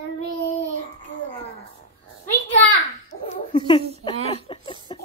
Bigger.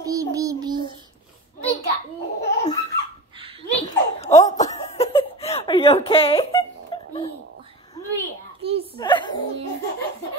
Bee, bee, bee. Bigger. Bigger. Oh, are you okay? Bigger.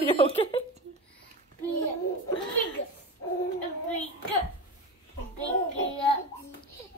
Are you okay?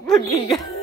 Magiga.